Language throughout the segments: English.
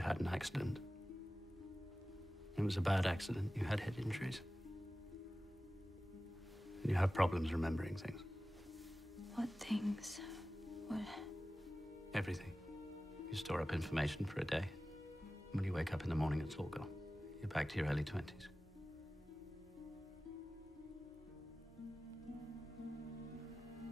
you had an accident. It was a bad accident. You had head injuries. And you have problems remembering things. What things? What? Everything. You store up information for a day. When you wake up in the morning, it's all gone. You're back to your early 20s.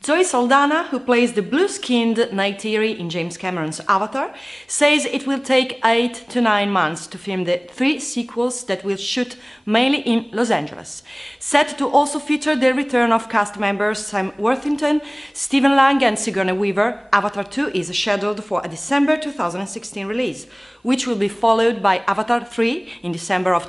Zoe Saldana, who plays the blue-skinned Neytiri in James Cameron's Avatar, says it will take 8 to 9 months to film the three sequels that will shoot mainly in Los Angeles. Set to also feature the return of cast members Sam Worthington, Stephen Lang and Sigourney Weaver, Avatar 2 is scheduled for a December 2016 release, which will be followed by Avatar 3 in December of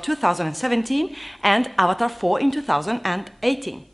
2017 and Avatar 4 in 2018.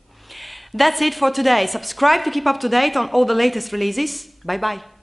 That's it for today. Subscribe to keep up to date on all the latest releases. Bye bye.